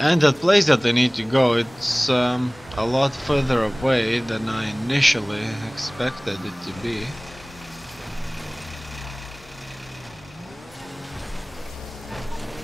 And that place that I need to go, it's um, a lot further away than I initially expected it to be.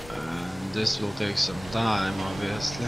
And this will take some time, obviously.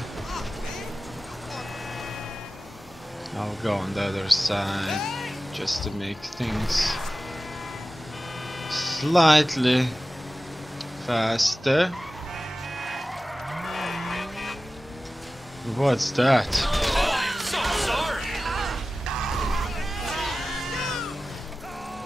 I'll go on the other side just to make things slightly faster. What's that?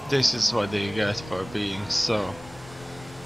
This is what they get for being so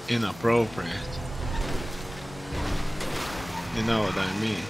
inappropriate. You know what I mean.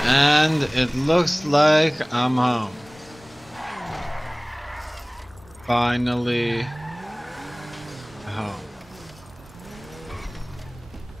And it looks like I'm home. Finally home.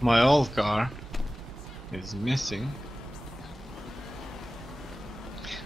My old car is missing.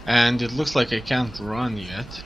And it looks like I can't run yet.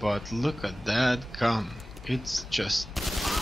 But look at that gun. It's just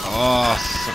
awesome.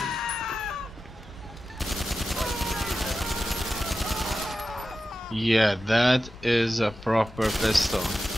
Yeah, that is a proper pistol.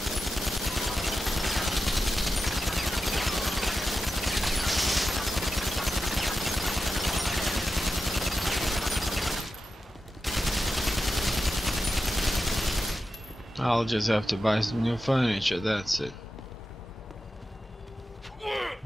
I'll just have to buy some new furniture, that's it.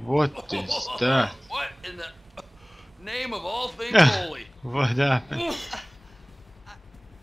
What is that? What in the name of all things holy? What happened?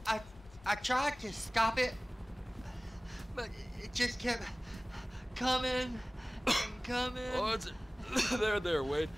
I, I tried to stop it, but it just kept coming and coming. Oh, it's there, there, Wade.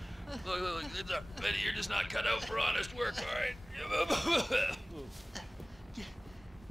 Look, look, look, it's a, Betty, you're just not cut out for honest work, all right?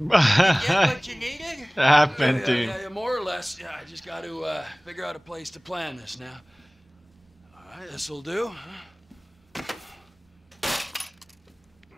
Get what you needed? happened yeah, to yeah, you? yeah, yeah, more or less. Yeah, I just got to uh, figure out a place to plan this now. All right, this'll do.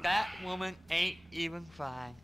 That woman ain't even fine.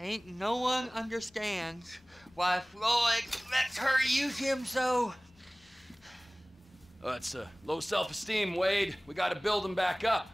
Ain't no one understands why Floyd lets her use him so. Oh, that's uh, low self-esteem, Wade. We got to build him back up.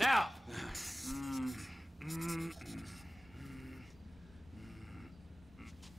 Now.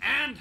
And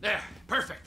there, perfect.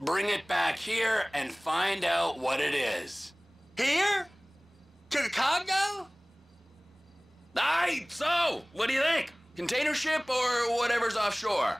bring it back here, and find out what it is. Here? To the condo? Aye, so, what do you think? Container ship or whatever's offshore?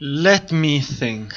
Let me think.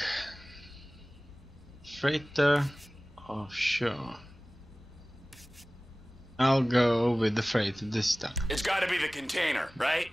Freighter offshore. I'll go with the freighter this time. It's gotta be the container, right?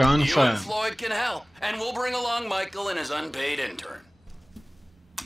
You and Floyd can help, and we'll bring along Michael and his unpaid intern.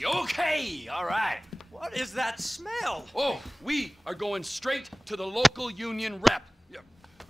Okay, all right. What is that smell? Oh, we are going straight to the local union rep.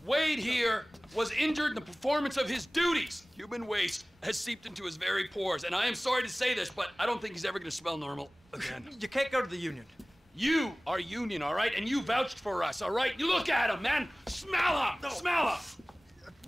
Wade here was injured in the performance of his duties. Human waste has seeped into his very pores, and I am sorry to say this, but I don't think he's ever going to smell normal again. You can't go to the union. you are union, all right, and you vouched for us, all right. You look at him, man. Smell him. Smell him.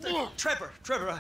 Uh, Trevor, Trevor, uh,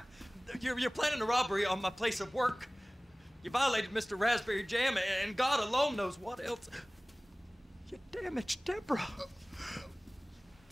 you're, you're planning a robbery on my place of work. You violated Mr. Raspberry Jam, and God alone knows what else. You damaged Deborah.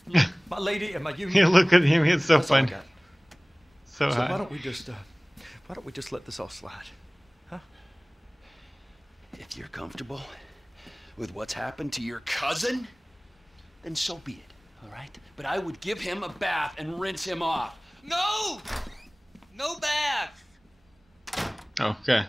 my lady and my union. You look at him, he's so That's funny. got. So So why don't we just, uh, why don't we just let this all slide? Huh? If you're comfortable with what's happened to your cousin, then so be it, all right? But I would give him a bath and rinse him off. No! No bath! Okay.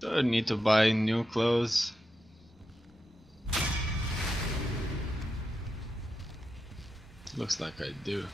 Do I need to buy new clothes? Looks like I do.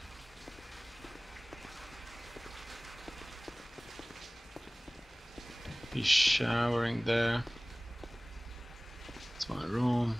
He's showering there. It's my room.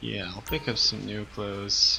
Yeah, I'll pick up some new clothes.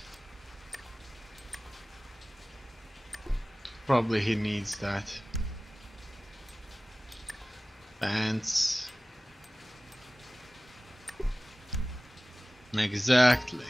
Probably he needs that. Pants. Exactly.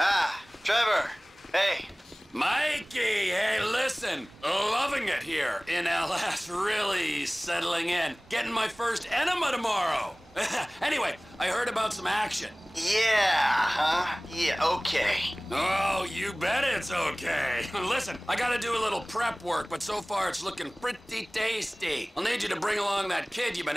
Ah, Trevor. Hey. Mikey, hey, listen. Loving it here in LS. Really settling in. Getting my first enema tomorrow. anyway, I heard about some action. Yeah, huh? Yeah, okay. Oh, you bet it's okay. Listen, I gotta do a little prep work, but so far it's looking pretty tasty. I'll need you to bring along that kid you've been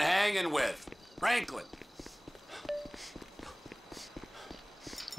hanging with. Franklin.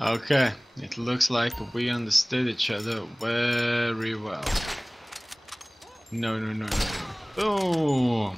Okay, it looks like we understood each other very well. No, no, no, no. Boom!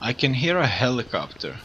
I can hear a helicopter,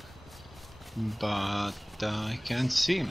but I can't see him.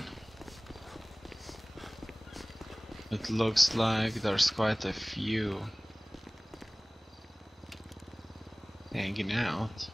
It looks like there's quite a few hanging out.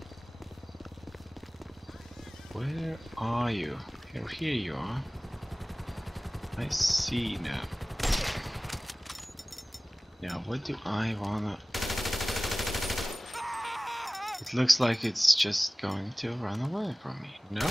Where are you? Here, here you are. I see now. Now, what do I wanna... It looks like it's just going to run away from me, no?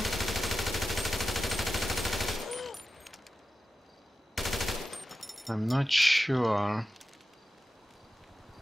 I'm not sure.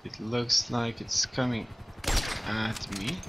It looks like it's coming at me.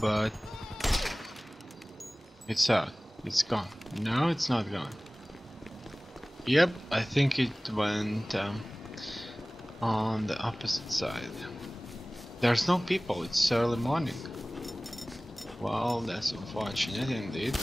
But it's out. It's gone. No, it's not gone. Yep, I think it went um, on the opposite side. There's no people, it's early morning. Well, that's unfortunate indeed.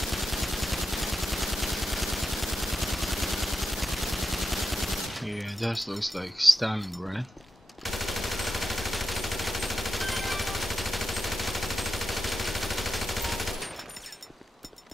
Yeah, that looks like Stalingrad.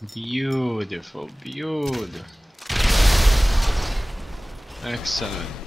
Beautiful, beautiful. Excellent.